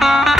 Bye.